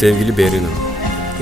Sevgili Berin Hanım,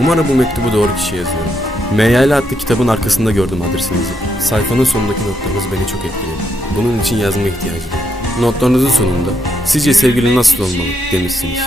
umarım bu mektubu doğru kişiye yazıyorum. Meyyale adlı kitabın arkasında gördüm adresinizi. Sayfanın sonundaki notlarınız beni çok etkiledi. Bunun için yazma ihtiyacı duydum. Notlarınızın sonunda sizce sevgili nasıl olmalı demişsiniz.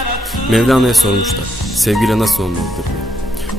Mevlana'ya sormuşlar. Sevgili nasıl olmalıdır diye.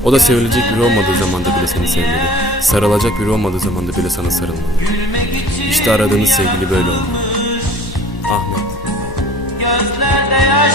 O da sevilecek biri olmadığı zaman da bile seni sevmeli. Sarılacak biri olmadığı zaman da bile sana sarılmalı. İşte aradığınız sevgili böyle olmalı. Ahmet. Gözlerde yaşlar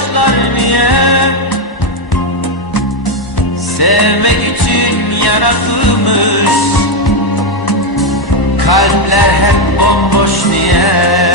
Kalpler hep bomboş niye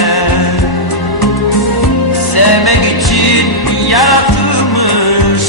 Sevmek için yaratılmış.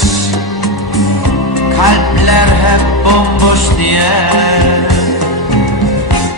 Kalpler hep bomboş niye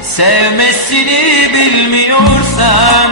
Sevmesini bilmiyorsan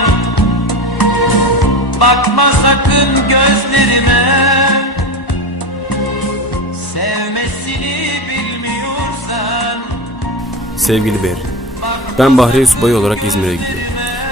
Bakma sakın gözlerime. Sevmesini bilmiyorsan. Sevgili Berrin, ben Bahriye Subayı olarak İzmir'e gidiyorum.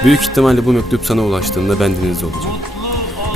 Büyük ihtimalle bu mektup sana ulaştığında ben denizde olacağım.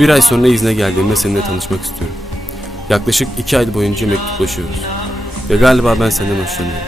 Bir ay sonra izne geldiğimde seninle tanışmak istiyorum. Yaklaşık iki ay boyunca mektuplaşıyoruz. Ve galiba ben senden hoşlanıyorum.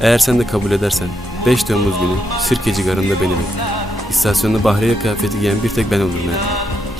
Eğer sen de kabul edersen 5 Temmuz günü Sirkeci Garı'nda beni bekle. İstasyonda Bahriye kıyafeti giyen bir tek ben olurum hayatım.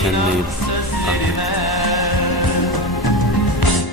Kendine iyi bak. Ahmet.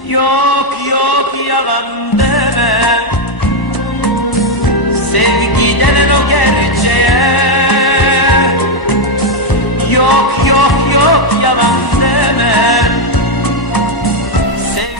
Yok yok yalan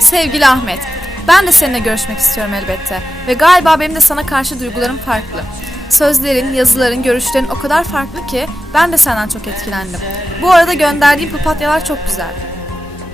Sevgili Ahmet, ben de seninle görüşmek istiyorum elbette. Ve galiba benim de sana karşı duygularım farklı. Sözlerin, yazıların, görüşlerin o kadar farklı ki ben de senden çok etkilendim. Bu arada gönderdiğin papatyalar çok güzel.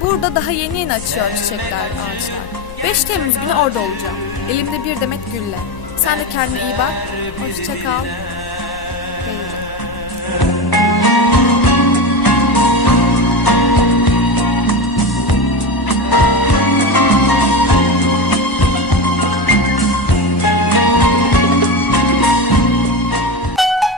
Burada daha yeni yeni açıyor çiçekler, ağaçlar. 5 Temmuz günü orada olacağım. Elimde bir demet gülle. Sen de kendine iyi bak. Hoşça kal.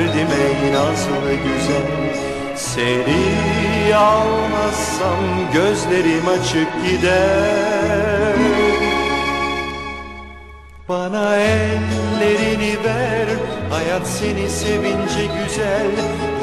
verdim ey nazlı güzel. Seni almazsam gözlerim açık gider. Bana ellerini ver Hayat seni sevince güzel.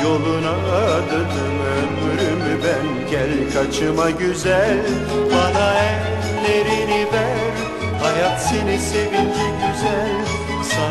Yoluna adadım ömrümü ben Gel kaçıma güzel. Bana ellerini ver Hayat seni sevince güzel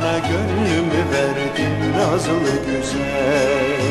Sana gönlümü verdim nazlı güzel.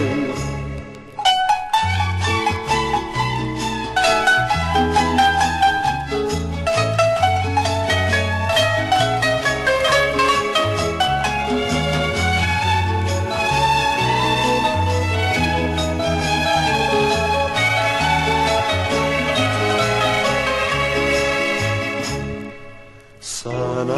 Sana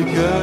gönlümü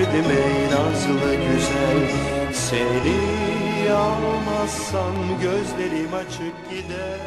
verdim ey nazlı güzel. Seni almazsam gözlerim açık gider.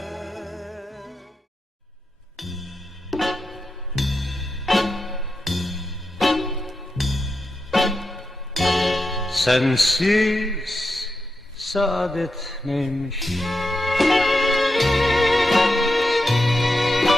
Sensiz saadet neymiş?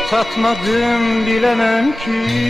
Tatmadım bilemem ki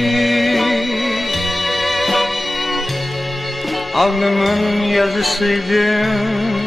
Alnımın yazısıydın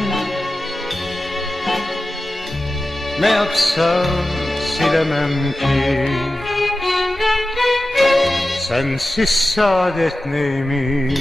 Ne yapsam silemem ki. Sensiz saadet neymiş?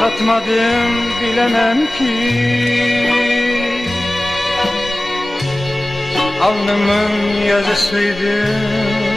Tatmadım bilemem ki. Alnımın yazısıydın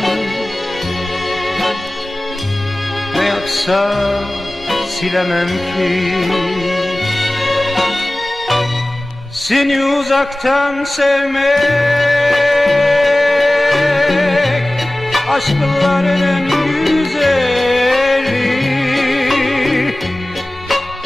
Yapsam silemem ki. Seni uzaktan sevmek Aşkların en güzeli.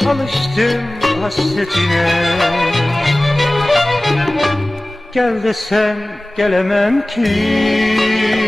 Alıştım hasretine. Gel desem gelemem ki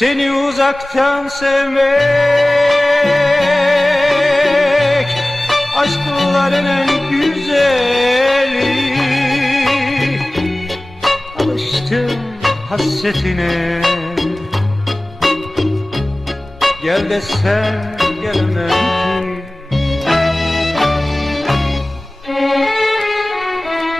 Seni uzaktan sevmek Aşkların en güzeli. Alıştım hasretine. Gel desem gelemem ki.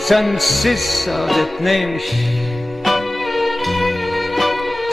Sensiz saadet neymiş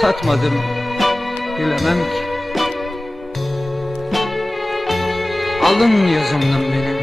Tatmadım bilemem ki. Alın yazımdan benim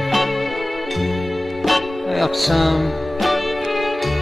Ne yapsam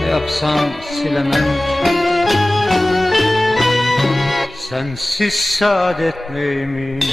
Ne yapsam silemem ki. Sensiz saadet neymiş?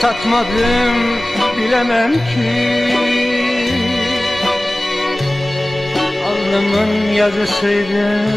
Tatmadım bilemem ki Alnımın yazısıydın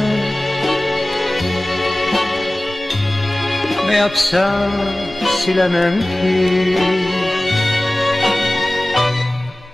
Ne yapsam silemem ki.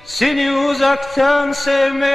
Seni uzaktan sevmek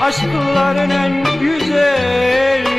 Aşkların en güzeli.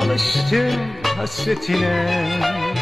Alıştım hasretine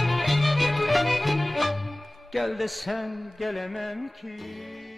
Gel desen gelemem ki